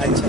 अच्छा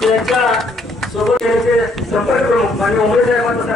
त्यांच्यासोबत त्यांचे संपर्क प्रमुख आणि उमेद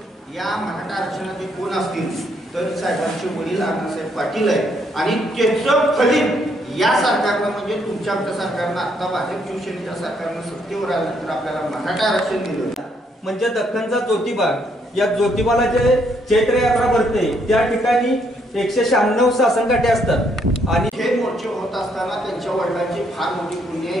या- मराठा आरक्षणाचे कोण असतील? तर साहेबांचे वडील अण्णासाहेब पाटील आहे आणि त्याचं फलित या सरकारनं म्हणजे तुमच्या आमच्या सरकारनं आता भाजप शिवसेनेच्या सरकारनं सत्तेवर आल्यानंतर आपल्याला मराठा आरक्षण दिलं. म्हणजे दख्खनचा ज्योतिबा या ज्योतिबाला जे चैत्र यात्रा भरते. त्या ठिकाणी एकशे शहाण्णव सासनकाठे असतात. आणि हे मोर्चे होत असताना त्यांच्या वडिलांची फार मोठी पुण्य आहे.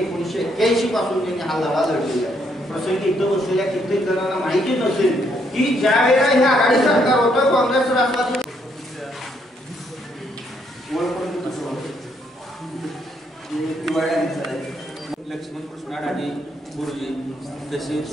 एकोणीशे एक्क्याऐंशी पासून त्यांनी हा लढा लढलेला आहे. प्रसंगी इथं बसलेल्या कित्येक जणांना माहिती नसेल. की ज्या वेळेला हे आघाडी सरकार होतं काँग्रेस राष्ट्रवादी. लक्ष्मण कृष्णा डाटे गुरुजी तसेच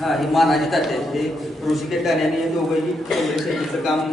हा हे मानाजी तात्या हे ऋषिकेश डाणे आणि हे दोघंही काँग्रेस शेतीचं काम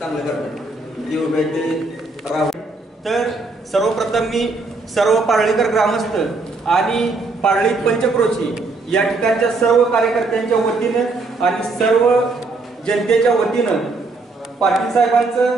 चांगलं करतात. ते उभे ते राहुल तर सर्वप्रथम मी सर्व पारळीकर ग्रामस्थ आणि पारळी पंचक्रोशी या ठिकाणच्या सर्व कार्यकर्त्यांच्या वतीनं आणि सर्व जनतेच्या वतीनं पाटील साहेबांचं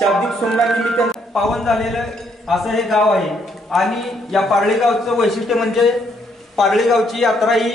शाब्दिक सोमनानिमित्त पावन झालेलं असं हे गाव आहे. आणि या पारळी गावचं वैशिष्ट्य म्हणजे पारळी गावची यात्रा ही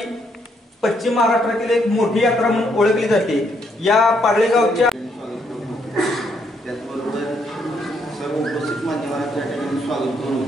पश्चिम महाराष्ट्रातील एक मोठी यात्रा म्हणून ओळखली जाते. या पारळी गावच्या त्याचबरोबर सर्व उपस्थित मान्यवरांचं ठिकाणी स्वागत करून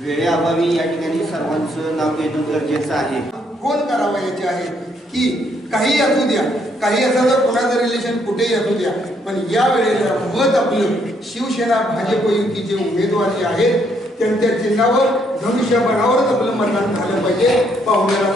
वेळेअभावी या ठिकाणी सर्वांचं नाव घेणं गरजेचं आहे. कोण करावा याचे आहे की काही असू द्या काही असं तर कोणाचं रिलेशन कुठेही असू द्या पण या वेळेला मत आपलं शिवसेना भाजप युतीचे उमेदवार जे आहेत त्यांच्या चिन्हावर धनुष्यबाणावरच आपलं मतदान झालं पाहिजे. पाहुण्याला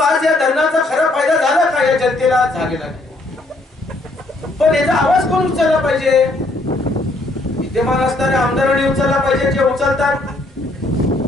आज या धरणाचा खरा फायदा झाला का या जनतेला? झालेला पण याचा आवाज कोण उचलला पाहिजे? विद्यमान असणाऱ्या आमदारांनी उचलला पाहिजे जे उचलतात.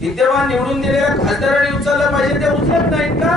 विद्यमान निवडून दिलेल्या खासदारांनी उचलला पाहिजे ते उचलत नाहीत का?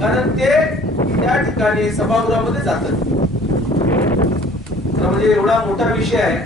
कारण ते त्या ठिकाणी सभागृहामध्ये जातात. तर म्हणजे एवढा मोठा विषय आहे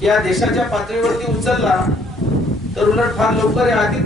की या देशाच्या पातळीवरती उचलला तर उलट फार लवकर आहे, अधिक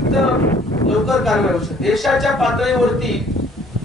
लवकर कारवाई होऊ शकते. देशाच्या पातळीवरती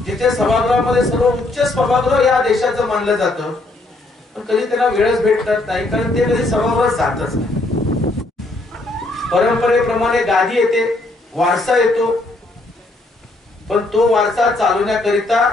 जिथे सभागृहामध्ये सर्व उच्च सभागृह या देशाचं मानलं जातं पण कधी त्यांना वेळच भेटत नाही कारण ते कधी सभागृहात जातच नाही. परंपरेप्रमाणे गादी येते वारसा येतो पण तो वारसा चालवण्याकरिता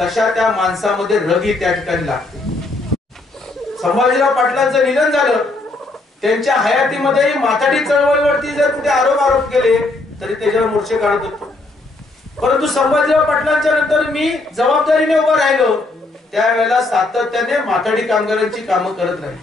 तशा त्या माणसामध्ये रगी त्या ठिकाणी लागते. संभाजीराव पाटलांचं निधन झालं त्यांच्या हयातीमध्ये माथाडी चळवळीवरती जर कुठे आरोप आरोप केले तरी त्याच्यावर मोर्चे काढत होतो. परंतु संभाजीराव पाटलांच्या नंतर मी जबाबदारीने उभा राहिलो त्यावेळेला सातत्याने माथाडी कामगारांची कामं करत राहील.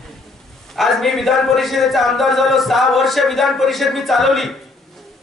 आज मी विधान परिषदेचा आमदार झालो सहा वर्ष विधान परिषद मी चालवली.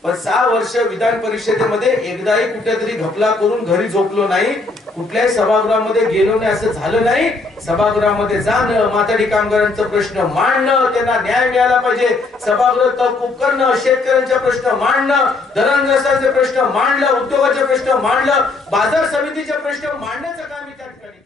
पण सहा वर्ष विधान परिषदेमध्ये एकदाही कुठेतरी घपला करून घरी झोपलो नाही. कुठल्याही सभागृहामध्ये गेलो नाही असं झालं नाही. सभागृहामध्ये जाणं माथाडी कामगारांचा प्रश्न मांडणं त्यांना न्याय मिळाला पाहिजे. सभागृह तहकूब करणं शेतकऱ्यांचे प्रश्न मांडणं धरणग्रस्तांचे प्रश्न मांडलं उद्योगाचे प्रश्न मांडलं बाजार समितीचे प्रश्न मांडण्याचं काम त्या ठिकाणी